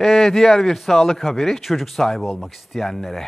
Ee, diğer bir sağlık haberi çocuk sahibi olmak isteyenlere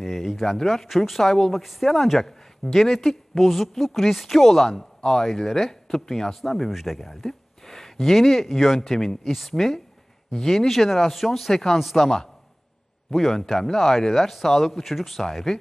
e, ilgilendiriyor. Çocuk sahibi olmak isteyen ancak genetik bozukluk riski olan ailelere tıp dünyasından bir müjde geldi. Yeni yöntemin ismi yeni jenerasyon sekanslama. Bu yöntemle aileler sağlıklı çocuk sahibi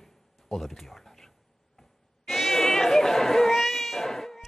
olabiliyorlar.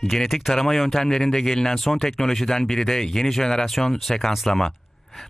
Genetik tarama yöntemlerinde gelinen son teknolojiden biri de yeni jenerasyon sekanslama.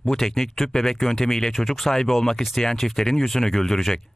Bu teknik tüp bebek yöntemiyle çocuk sahibi olmak isteyen çiftlerin yüzünü güldürecek.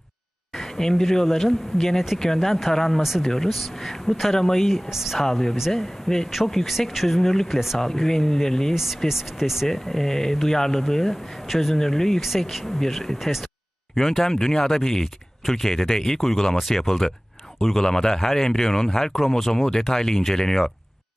embriyoların genetik yönden taranması diyoruz. Bu taramayı sağlıyor bize ve çok yüksek çözünürlükle sağlıyor. Güvenilirliği, spesifitesi, e, duyarlılığı, çözünürlüğü yüksek bir test Yöntem dünyada bir ilk. Türkiye'de de ilk uygulaması yapıldı. Uygulamada her embriyonun her kromozomu detaylı inceleniyor.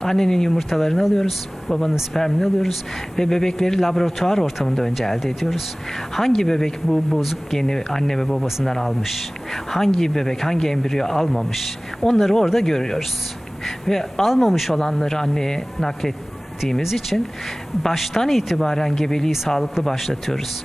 Annenin yumurtalarını alıyoruz, babanın spermini alıyoruz ve bebekleri laboratuvar ortamında önce elde ediyoruz. Hangi bebek bu bozuk geni anne ve babasından almış? Hangi bebek hangi embriyo almamış? Onları orada görüyoruz. Ve almamış olanları anneye naklettiğimiz için baştan itibaren gebeliği sağlıklı başlatıyoruz.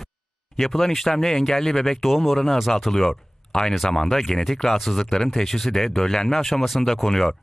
Yapılan işlemle engelli bebek doğum oranı azaltılıyor. Aynı zamanda genetik rahatsızlıkların teşhisi de döllenme aşamasında konuyor.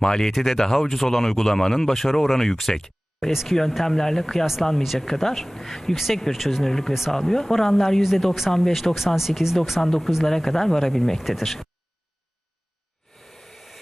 Maliyeti de daha ucuz olan uygulamanın başarı oranı yüksek. Eski yöntemlerle kıyaslanmayacak kadar yüksek bir çözünürlükle sağlıyor. Oranlar %95, 98, 99'lara kadar varabilmektedir.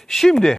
Şimdi